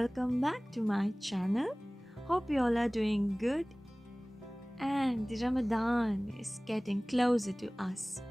welcome back to my channel. Hope you all are doing good. And the Ramadan is getting closer to us.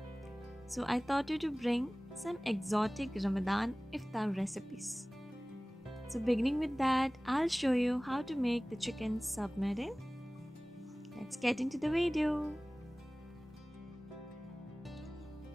So I thought you to bring some exotic Ramadan iftar recipes. So beginning with that, I'll show you how to make the chicken submarine. Let's get into the video.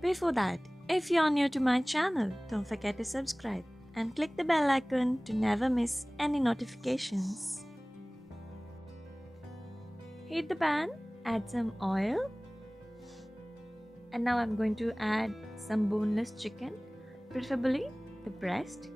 Before that, if you're new to my channel, don't forget to subscribe and click the bell icon to never miss any notifications. Heat the pan, add some oil, and now I'm going to add some boneless chicken, preferably the breast.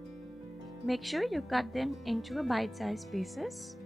Make sure you cut them into bite-sized pieces.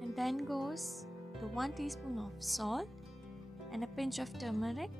And then goes the 1 teaspoon of salt and a pinch of turmeric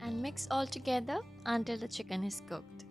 and mix all together until the chicken is cooked.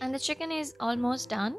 And the chicken is almost done.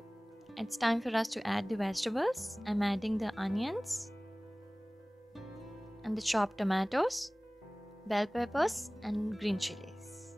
It's time for us to add the vegetables. I'm adding the onions and the chopped tomatoes, bell peppers, and green chilies.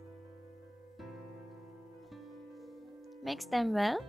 Mix them well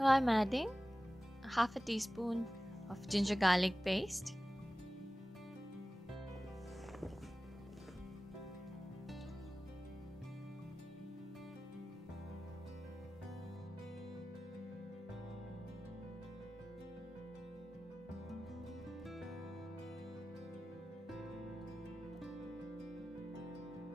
So I'm adding half a teaspoon of ginger garlic paste.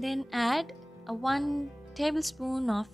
Then add a 1 tablespoon of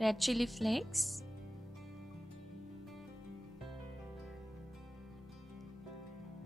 red chili flakes.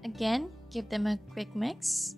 Again, give them a quick mix.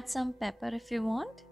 Add some pepper if you want.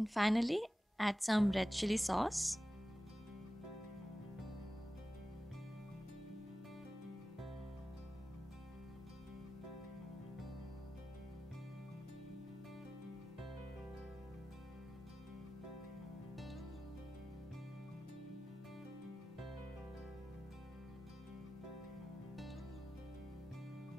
And finally, add some red chili sauce.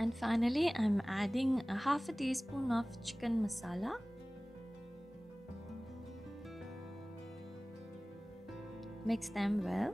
And finally, I'm adding a half a teaspoon of chicken masala. Mix them well.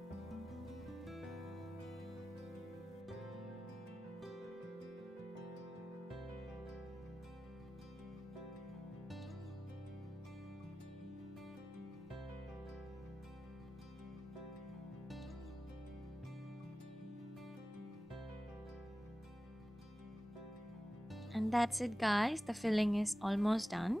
And that's it guys, the filling is almost done.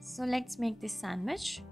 So let's make this sandwich.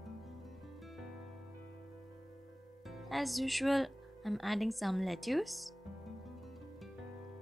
As usual, I'm adding some lettuce.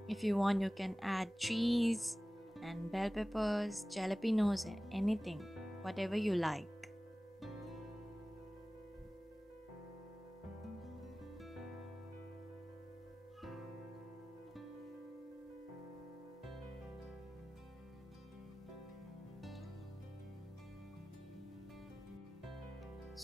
If you want, you can add cheese and bell peppers, jalapenos, anything, whatever you like.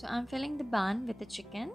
So I'm filling the bun with the chicken.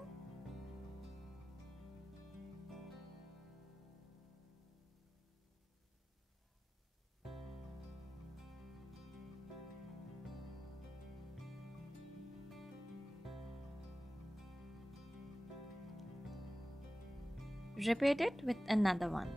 Repeat it with another one.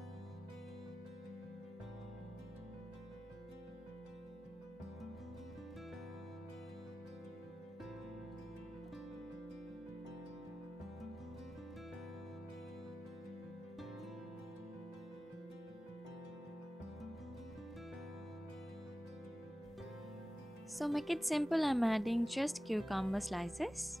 So make it simple, I'm adding just cucumber slices.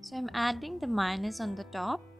So I'm adding the mayonnaise on the top.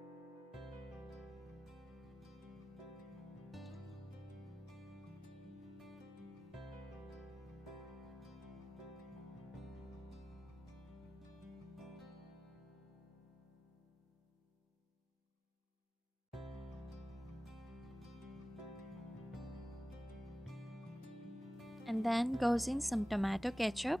And then goes in some tomato ketchup.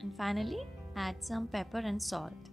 And finally add some pepper and salt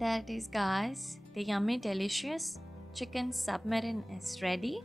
It is guys, the yummy delicious chicken submarine is ready.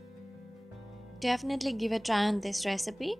Definitely give a try on this recipe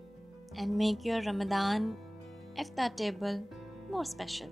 and make your Ramadan iftar table more special.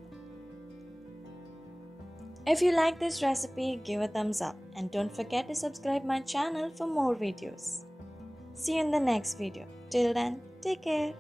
If you like this recipe, give a thumbs up and don't forget to subscribe my channel for more videos. See you in the next video. Till then, take care.